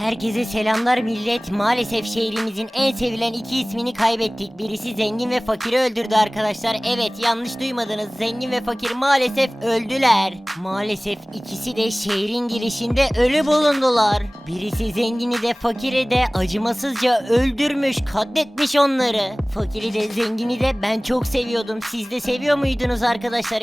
Herkese selamlar millet. Maalesef şehrimizin en sevilen iki ismini kaybettik. Birisi zengin ve fakiri öldürdü arkadaşlar. Evet yanlış duymadınız. Zengin ve fakir maalesef öldüler. Maalesef ikisi de şehrin girişinde ölü bulundular. Birisi zengini de fakiri de acımasızca öldürmüş, katletmiş onları. Fakiri de zengini de ben çok seviyordum. Siz de seviyor muydunuz arkadaşlar?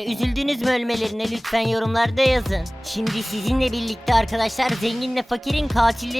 Üzüldünüz mü ölmelerine? Lütfen yorumlarda yazın. Şimdi sizinle birlikte arkadaşlar zenginle fakirin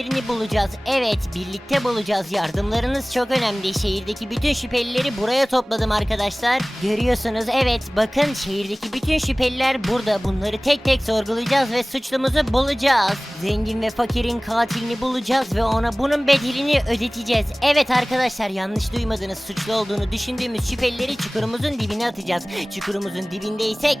katillerini bulacağız. Evet birlikte bulacağız. Yardımlarınız çok önemli. Şehirdeki bütün şüphelileri buraya topladım arkadaşlar. Görüyorsunuz evet bakın şehirdeki bütün şüpheliler burada. Bunları tek tek sorgulayacağız ve suçlumuzu bulacağız. Zengin ve fakirin katilini bulacağız ve ona bunun bedelini ödeteceğiz. Evet arkadaşlar yanlış duymadınız. Suçlu olduğunu düşündüğümüz şüphelileri çukurumuzun dibine atacağız. Çukurumuzun dibinde ise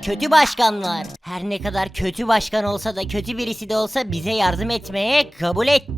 kötü başkan var. Her ne kadar kötü başkan olsa da kötü birisi de olsa bize yardım etmeye kabul etti.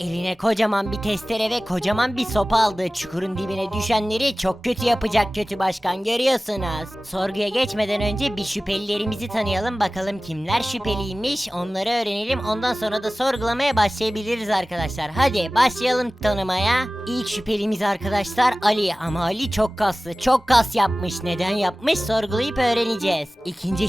Eline kocaman bir testere ve kocaman bir sopa aldı. Çukurun dibine düşenleri çok kötü yapacak kötü başkan görüyorsunuz. Sorguya geçmeden önce bir şüphelilerimizi tanıyalım bakalım kimler şüpheliymiş onları öğrenelim ondan sonra da sorgulamaya başlayabiliriz arkadaşlar. Hadi başlayalım tanımaya. İlk şüphelimiz arkadaşlar Ali ama Ali çok kaslı çok kas yapmış. Neden yapmış sorgulayıp öğreneceğiz. İkinci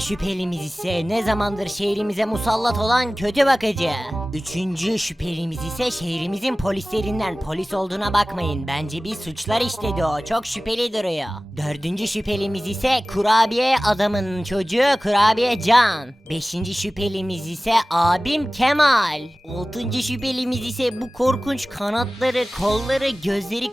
şüphelimiz ise ne zamandır şehrimize musallat olan kötü bakıcı. Üçüncü şüphelimiz ise şehrimizin polislerinden polis olduğuna bakmayın. Bence bir suçlar işledi o. Çok şüpheli duruyor. Dördüncü şüphelimiz ise kurabiye adamın çocuğu kurabiye Can. Beşinci şüphelimiz ise abim Kemal. Altıncı şüphelimiz ise bu korkunç kanatları, kolları, gözleri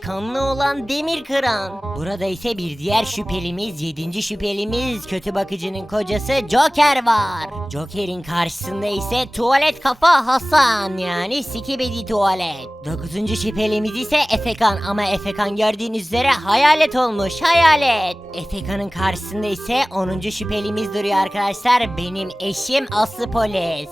kanlı olan Demir Kıran. Burada ise bir diğer şüphelimiz, yedinci şüphelimiz kötü bakıcının kocası Joker var. Joker'in karşısında ise tuvalet kafa Hasan yani Skibidi tuvalet. Dokuzuncu şüphelimiz ise Efekan ama Efekan gördüğünüz üzere hayalet olmuş hayalet. Efekan'ın karşısında ise 10. şüphelimiz duruyor arkadaşlar. Benim eşim Aslı Polis.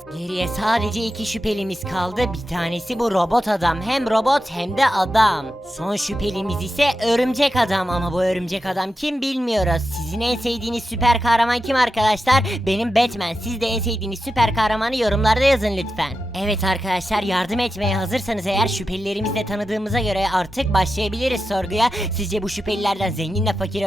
Geriye sadece iki şüphelimiz kaldı. Bir tanesi bu robot adam. Hem robot hem de adam. Son şüphelimiz ise örümcek adam ama bu örümcek adam kim bilmiyoruz. Sizin en sevdiğiniz süper kahraman kim arkadaşlar? Benim Batman. Siz de en sevdiğiniz süper kahramanı yorumlarda yazın lütfen. Evet arkadaşlar yardım etmeye hazırsanız eğer şüphelilerimizi de tanıdığımıza göre artık başlayabiliriz sorguya. Sizce bu şüphelilerden zenginle fakiri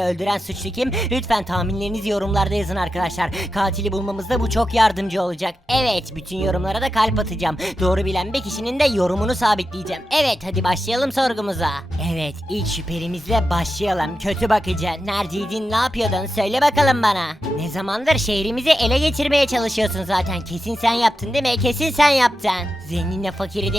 öldüren suçlu kim? Lütfen tahminlerinizi yorumlarda yazın arkadaşlar. Katili bulmamızda bu çok yardımcı olacak. Evet bütün yorumlara da kalp atacağım. Doğru bilen bir kişinin de yorumunu sabitleyeceğim. Evet hadi başlayalım sorgumuza. Evet ilk şüphelimizle başlayalım. Kötü bakıcı. Neredeydin ne yapıyordun söyle bakalım bana. Ne zamandır şehrimizi ele geçirmeye çalışıyorsun zaten. Kesin sen yaptın değil mi? Kesin sen yaptın. Zenginle fakiri de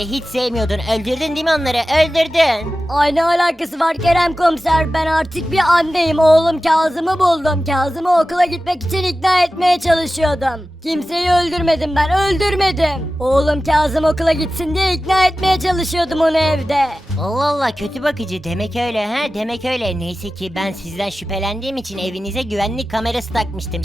hiç sevmiyordun. Öldürdün değil mi onları? Öldürdün. Ay ne alakası var Kerem komiser ben artık bir anneyim oğlum Kazım'ı buldum Kazım'ı okula gitmek için ikna etmeye çalışıyordum Kimseyi öldürmedim ben öldürmedim. Oğlum Kazım okula gitsin diye ikna etmeye çalışıyordum onu evde. Allah Allah kötü bakıcı. Demek öyle ha? Demek öyle. Neyse ki ben sizden şüphelendiğim için evinize güvenlik kamerası takmıştım.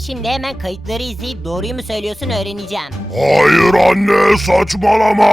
Şimdi hemen kayıtları izleyip doğruyu mu söylüyorsun öğreneceğim. Hayır anne saçmalama.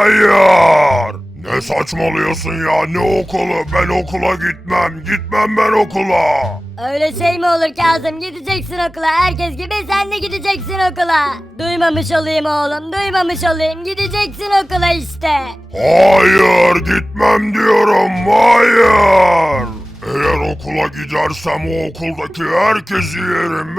Hayır. Ne saçmalıyorsun ya? Ne okulu? Ben okula gitmem. Gitmem ben okula. Öyle şey mi olur Kazım? Gideceksin okula. Herkes gibi sen de gideceksin okula. Duymamış olayım oğlum duymamış olayım. Gideceksin okula işte. Hayır gitmem diyorum hayır. Eğer okula gidersem o okuldaki herkesi yerim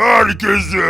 herkesi.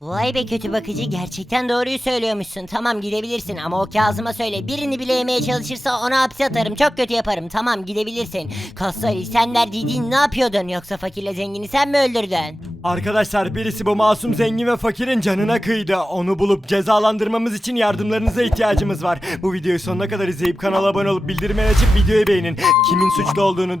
Vay be kötü bakıcı gerçekten doğruyu söylüyormuşsun tamam gidebilirsin ama o Kazım'a söyle birini bile yemeye çalışırsa onu hapse atarım çok kötü yaparım tamam gidebilirsin. Kasali sen neredeydin ne yapıyordun yoksa fakirle zengini sen mi öldürdün? Arkadaşlar birisi bu masum zengin ve fakirin canına kıydı. Onu bulup cezalandırmamız için yardımlarınıza ihtiyacımız var. Bu videoyu sonuna kadar izleyip kanala abone olup bildirimleri açıp videoyu beğenin. Kimin suçlu olduğunu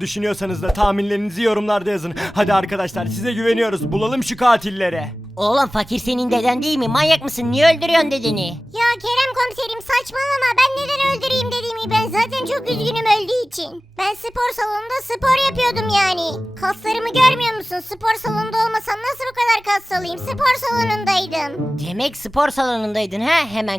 düşünüyorsanız da tahminlerinizi yorumlarda yazın. Hadi arkadaşlar size güveniyoruz. Bulalım şu katilleri. Oğlum fakir senin deden değil mi manyak mısın niye öldürüyorsun dedeni? Ya Kerem komiserim saçmalama ben neden öldüreyim dediğimi ben zaten çok üzgünüm öldüğü için. Ben spor salonunda spor yapıyordum yani. Kaslarımı görmüyor musun? Spor salonunda olmasam nasıl bu kadar kas olayım? Spor salonundaydım. Demek spor salonundaydın ha? Hemen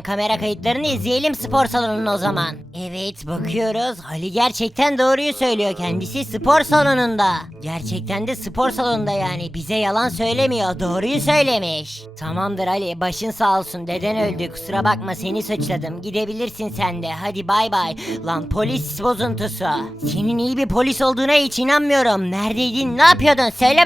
kamera kayıtlarını izleyelim spor salonunu o zaman. Evet bakıyoruz. Ali gerçekten doğruyu söylüyor. Kendisi spor salonunda. Gerçekten de spor salonunda yani. Bize yalan söylemiyor. Doğruyu söylemiş. Tamamdır Ali. Başın sağ olsun. Deden öldü. Kusura bakma seni suçladım. Gidebilirsin sen de. Hadi bay bay. Lan polis bozuntusu. Senin iyi bir polis olduğuna hiç inanmıyorum. Neredeydin? Ne yapıyordun? Söyle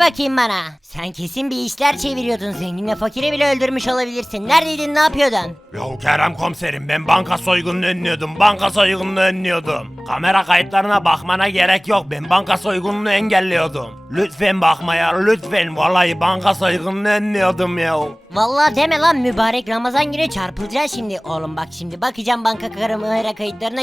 bakayım bana. Sen kesin bir işler çeviriyordun. Zenginle fakiri bile öldürmüş olabilirsin. Neredeydin? Ne yapıyordun? Ya Kerem komiserim ben banka soygununu önlüyordum. Banka soygununu önlüyordum. Kamera kayıtlarına bakmana gerek yok. Ben banka soygununu engelliyordum. Lütfen bakmaya lütfen. Vallahi banka soygununu önlüyordum ya. Vallahi deme lan mübarek Ramazan günü çarpılacaksın şimdi. Oğlum bak şimdi bakacağım banka kamera kayıtlarına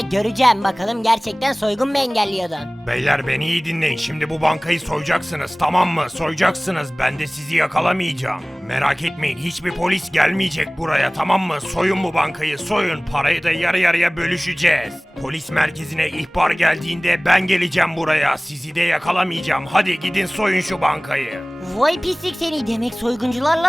göreceğim. Bakalım gerçekten soygun mu engelliyordun? Beyler beni iyi dinleyin. Şimdi bu bankayı soyacaksınız tamam mı? Soyacaksınız. Ben de sizi yakalamayacağım. Merak etmeyin hiçbir polis gelmeyecek buraya tamam mı? Soyun bu bankayı soyun. Parayı da yarı yarıya bölüşeceğiz. Polis merkezine ihbar geldiğinde ben geleceğim buraya. Sizi de yakalamayacağım. Hadi gidin soyun şu bankayı. Vay pislik seni demek soyguncularla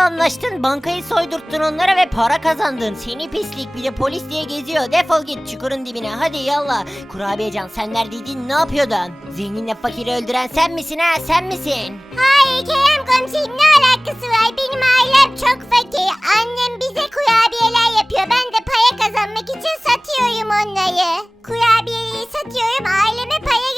anlaştın. Bankayı soydurttun onlara ve para kazandın. Seni pislik bir de polis diye geziyor. Defol git çukurun dibine hadi yallah. Kurabiyecan sen neredeydin ne yapıyordun? Zenginle fakiri öldüren sen misin ha sen misin? Hayır Kerem komiserim ne alakası var? Benim ailem çok fakir. Annem bize kurabiyeler yapıyor. Ben de para kazanmak için satıyorum onları. Kurabiyeyi satıyorum aileme para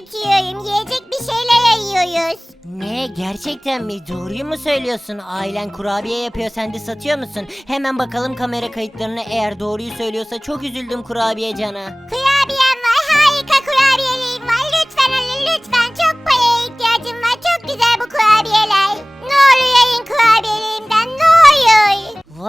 götürüyorum. Yiyecek yiyoruz. Ne gerçekten mi? Doğruyu mu söylüyorsun? Ailen kurabiye yapıyor sen de satıyor musun? Hemen bakalım kamera kayıtlarına eğer doğruyu söylüyorsa çok üzüldüm kurabiye cana. Kurabiyem var harika kurabiyelerim var. Lütfen alın lütfen çok paraya ihtiyacım var. Çok güzel bu kurabiyeler. Ne olur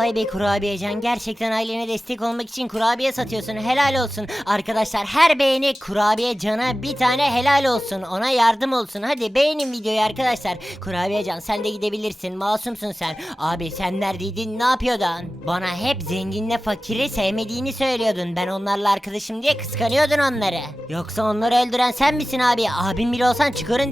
Vay be kurabiyecan gerçekten ailene destek olmak için kurabiye satıyorsun helal olsun. Arkadaşlar her beğeni kurabiye cana bir tane helal olsun ona yardım olsun. Hadi beğenin videoyu arkadaşlar. Kurabiyecan sen de gidebilirsin masumsun sen. Abi sen neredeydin ne yapıyordun? Bana hep zenginle fakiri sevmediğini söylüyordun. Ben onlarla arkadaşım diye kıskanıyordun onları. Yoksa onları öldüren sen misin abi? Abim bile olsan çukurun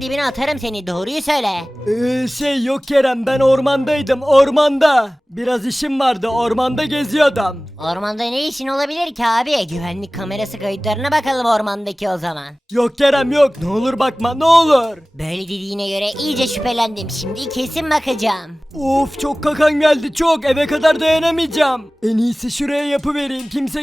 dibine atarım seni doğruyu söyle. Ee, şey yok Kerem ben ormandaydım ormanda. Biraz işim vardı ormanda geziyordum. Ormanda ne işin olabilir ki abi? Güvenlik kamerası kayıtlarına bakalım ormandaki o zaman. Yok Kerem yok ne olur bakma ne olur. Böyle dediğine göre iyice şüphelendim. Şimdi kesin bakacağım. Of çok kakan geldi çok eve kadar dayanamayacağım. En iyisi şuraya yapıvereyim kimse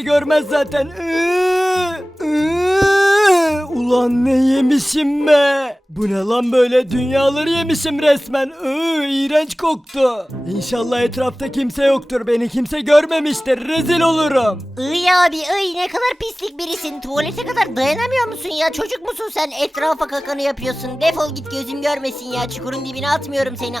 görmez zaten. Iıı, ııı. Ulan ne yemişim be. Bu ne lan böyle dünyaları yemişim resmen. Iıı, iğrenç koktu. İnşallah etrafta kimse yoktur beni kimse görmemiştir rezil olurum. Iy abi iy ne kadar pislik birisin. Tuvalete kadar dayanamıyor musun ya? Çocuk musun sen? Etrafa kakanı yapıyorsun. Defol git gözüm görmesin ya. Çukurun dibine atmıyorum seni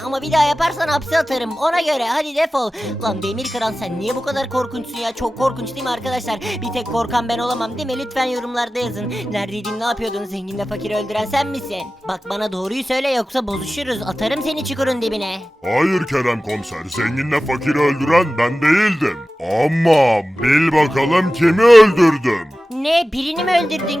ama bir daha yaparsan hapse atarım. Ona göre hadi defol. Lan demir kıran sen niye bu kadar korkunçsun ya? Çok korkunç değil mi arkadaşlar? Bir tek korkan ben olamam değil mi? Lütfen yorumlarda yazın. Neredeydin ne yapıyordun? Zenginle fakiri öldüren sen misin? Bak bana doğruyu söyle yoksa bozuşuruz. Atarım seni çukurun dibine. Hayır Kerem komiser, zenginle fakiri öldüren ben değildim. Ama bil bakalım kimi öldürdüm. Ne? Birini mi öldürdün?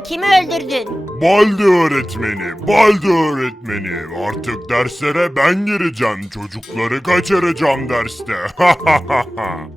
Kimi öldürdün? Baldi öğretmeni, Baldi öğretmeni. Artık derslere ben gireceğim. Çocukları kaçıracağım derste.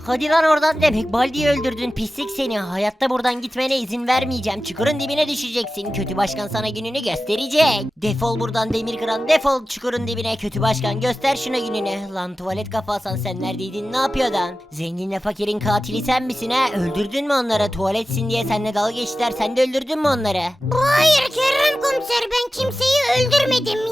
Hadi lan oradan demek Baldi'yi öldürdün pislik seni. Hayatta buradan gitmene izin vermeyeceğim. Çukurun dibine düşeceksin. Kötü başkan sana gününü gösterecek. Defol buradan demir kıran defol çukurun dibine. Kötü başkan göster şuna gününü. Lan tuvalet kafasan sen neredeydin ne yapıyordun? Zenginle fakirin katili sen misin ha? Öldürdün mü onları? Tuvaletsin diye seninle dalga geçtiler. Sen de öldürdün mü onları? Hayır Kerem komiser ben kimseyi öldürmedim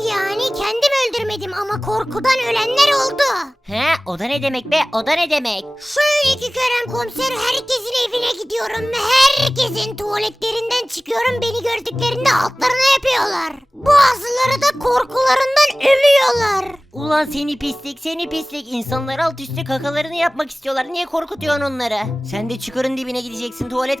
yani kendim öldürmedim ama korkudan ölenler oldu. He o da ne demek be o da ne demek? Şöyle ki Kerem komiser herkesin evine gidiyorum ve herkesin tuvaletlerinden çıkıyorum beni gördüklerinde altlarına yapıyorlar. Bazıları da korkularından ölüyorlar. Ulan seni pislik seni pislik insanlar alt üstü kakalarını yapmak istiyorlar niye korkutuyorsun onları? Sen de çukurun dibine gideceksin tuvalet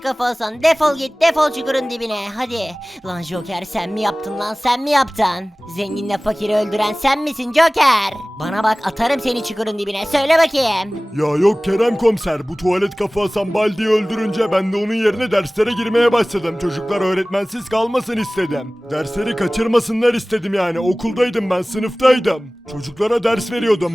kafasan defol git defol çukurun dibine hadi. Lan Joker sen mi yaptın lan sen mi yaptın? Zenginle fakiri öldüren sen misin Joker? Bana bak atarım seni çukurun dibine söyle bakayım. Ya yok Kerem komiser bu tuvalet kafa Hasan Baldi'yi öldürünce ben de onun yerine derslere girmeye başladım. Çocuklar öğretmensiz kalmasın istedim. Dersleri kaçırmasınlar istedim yani okuldaydım ben sınıftaydım. Çocuklara ders veriyordum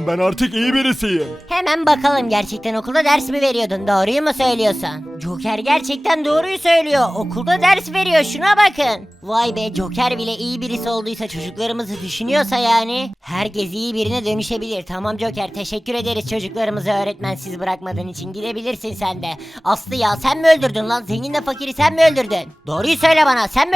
ben artık iyi birisiyim. Hemen bakalım gerçekten okulda ders mi veriyordun doğruyu mu söylüyorsun? Joker gerçekten doğruyu söylüyor okulda ders veriyor şuna bakın. Vay be Joker bile iyi birisi olduysa çocuklarımızı düşünüyorsa yani. Herkes iyi birine dönüşebilir tamam Joker teşekkür ederiz çocuklarımızı öğretmensiz bırakmadığın için gidebilirsin sen de. Aslı ya sen mi öldürdün lan zenginle fakiri sen mi öldürdün? Doğruyu söyle bana sen mi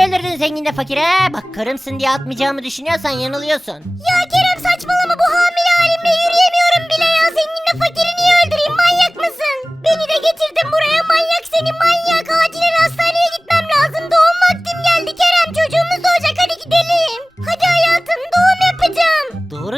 öldürdün zenginle fakiri he? Bak karımsın diye atmayacağımı düşünüyorsan yanılıyorsun. Ya Kerem saçmalama bu hamile halimle yürüyemiyorum bile ya. Zenginle fakiri niye öldüreyim manyak mısın? Beni de getirdin buraya manyak seni manyak. Acilen hastaneye gitmem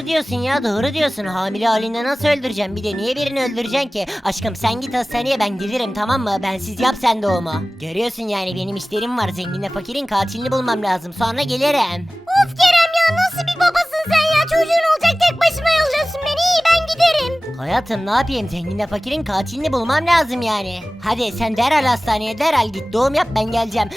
Diyorsun ya doğru diyorsun. Hamile halinde nasıl öldüreceğim? Bir de niye birini öldüreceksin ki? Aşkım sen git hastaneye ben gelirim tamam mı? Bensiz yap sen doğumu Görüyorsun yani benim işlerim var. Zenginle fakirin katilini bulmam lazım. Sonra gelirim. Of Kerem ya nasıl bir babasın sen ya? Çocuğun olacak tek başıma yolluyorsun beni. İyi ben giderim. Hayatım ne yapayım zenginle fakirin katilini bulmam lazım yani Hadi sen derhal hastaneye derhal git doğum yap ben geleceğim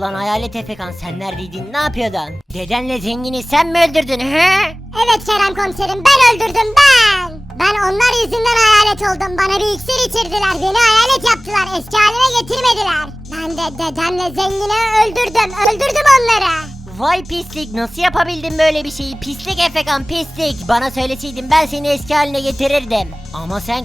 Lan hayalet efekan sen neredeydin ne yapıyordun Dedenle zengini sen mi öldürdün he Evet Kerem komiserim ben öldürdüm ben. Ben onlar yüzünden hayalet oldum. Bana bir iksir içirdiler. Beni hayalet yaptılar. Eski halime getirmediler. Ben de dedemle zengini öldürdüm. Öldürdüm onları. Vay pislik nasıl yapabildin böyle bir şeyi? Pislik efekan pislik. Bana söyleseydin ben seni eski haline getirirdim. Ama sen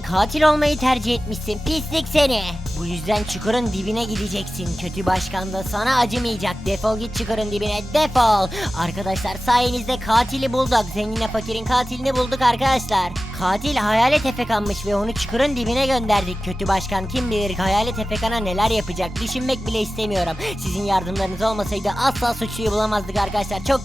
katil olmayı tercih etmişsin pislik seni Bu yüzden çukurun dibine gideceksin. Kötü başkan da sana acımayacak. Defol git çukurun dibine. Defol. Arkadaşlar sayenizde katili bulduk. Zenginle fakirin katilini bulduk arkadaşlar. Katil hayalet efekanmış ve onu çukurun dibine gönderdik. Kötü başkan kim bilir hayalet efekana neler yapacak? Düşünmek bile istemiyorum. Sizin yardımlarınız olmasaydı asla suçluyu bulamazdık arkadaşlar. Çok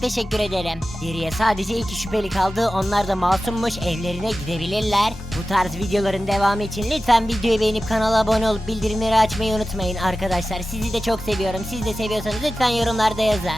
teşekkür ederim. Geriye sadece iki şüpheli kaldı. Onlar da masummuş. Evlerine gidebilirler. Bu tarz videoların devamı için lütfen videoyu beğenip kanala abone olup bildirimleri açmayı unutmayın arkadaşlar. Sizi de çok seviyorum. Siz de seviyorsanız lütfen yorumlarda yazın